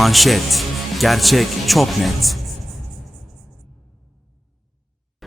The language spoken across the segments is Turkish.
Manşet. Gerçek çok net.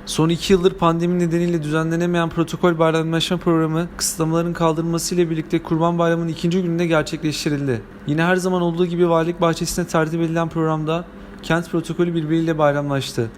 Son iki yıldır pandemi nedeniyle düzenlenemeyen protokol bayramlaşma programı kısıtlamaların kaldırılmasıyla birlikte Kurban Bayramı'nın ikinci gününde gerçekleştirildi. Yine her zaman olduğu gibi valilik bahçesine tertip edilen programda kent protokolü birbiriyle bayramlaştı.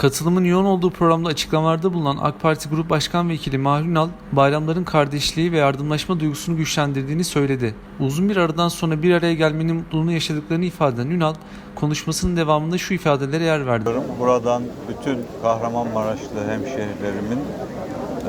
Katılımın yoğun olduğu programda açıklamalarda bulunan AK Parti Grup Başkan Vekili Ünal, bayramların kardeşliği ve yardımlaşma duygusunu güçlendirdiğini söyledi. Uzun bir aradan sonra bir araya gelmenin mutluluğunu yaşadıklarını ifade eden Ünal, konuşmasının devamında şu ifadelere yer verdi. Buradan bütün Kahramanmaraşlı hemşehrilerimin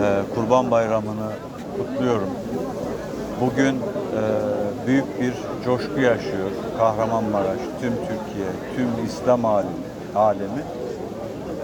e, Kurban Bayramı'nı kutluyorum. Bugün e, büyük bir coşku yaşıyor Kahramanmaraş, tüm Türkiye, tüm İslam alemi. alemi.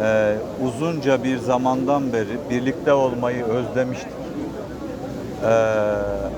E, uzunca bir zamandan beri birlikte olmayı özlemiştik. E,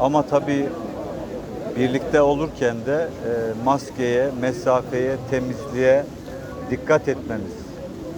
ama tabii birlikte olurken de e, maskeye, mesafeye, temizliğe dikkat etmemiz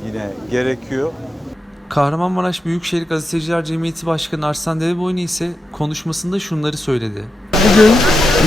yine gerekiyor. Kahramanmaraş Büyükşehir Gazeteciler Cemiyeti Başkanı Arslan Deveboynu ise konuşmasında şunları söyledi. Bugün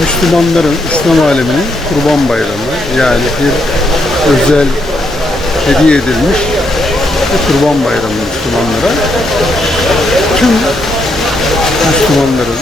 Müslümanların, İslam aleminin Kurban Bayramı yani bir özel hediye edilmiş bir Kurban Bayramı Müslümanlara. Tüm Müslümanların,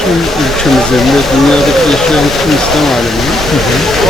tüm ülkemizin ve dünyadaki yaşayan tüm İslam aleminin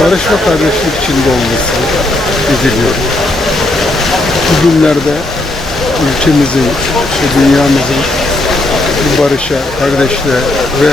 barış ve kardeşlik içinde olması ediliyor. Bugünlerde ülkemizin ve dünyamızın bu barışa, kardeşliğe ve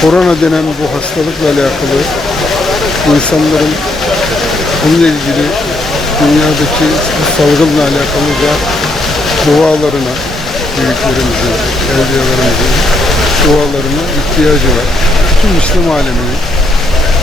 korona denen bu hastalıkla alakalı insanların bununla ilgili dünyadaki salgınla alakalı da dualarına, büyüklerimizin, evliyalarımızın dualarına ihtiyacı var. Tüm İslam aleminin,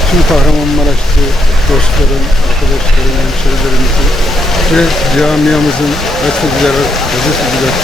tüm Kahramanmaraşlı dostların, arkadaşların, hemşerilerimizin ve camiamızın Atizler, Gazeteciler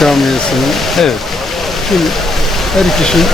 camiasının Evet. tüm her kişinin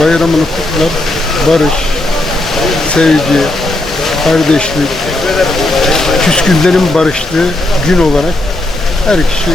bayramını kutlar. Barış, sevgi, kardeşlik, küskünlerin barıştığı gün olarak her kişi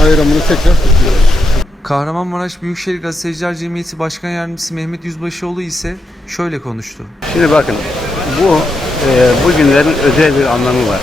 bayramını tekrar kutluyor. Kahramanmaraş Büyükşehir Gazeteciler Cemiyeti Başkan Yardımcısı Mehmet Yüzbaşıoğlu ise şöyle konuştu. Şimdi bakın bu e, bu günlerin özel bir anlamı var.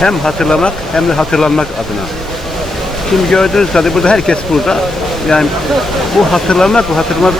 Hem hatırlamak hem de hatırlanmak adına. Şimdi gördüğünüz kadar burada herkes burada. Yani bu hatırlamak bu hatırlamak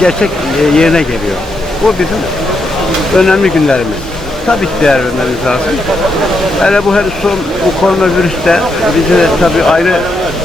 gerçek e, yerine geliyor. Bu bizim önemli günlerimiz. Tabii ki değer vermemiz lazım. Hele bu her son bu koronavirüste bizi tabii ayrı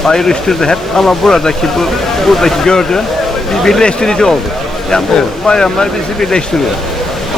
ayrıştırdı hep ama buradaki bu buradaki gördüğün bir birleştirici oldu. Yani bu bayramlar bizi birleştiriyor.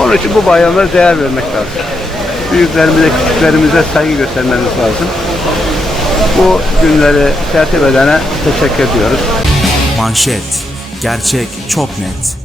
Onun için bu bayramlara değer vermek lazım. Büyüklerimize, küçüklerimize saygı göstermemiz lazım. Bu günleri tertip edene teşekkür ediyoruz. Manşet. Gerçek çok net.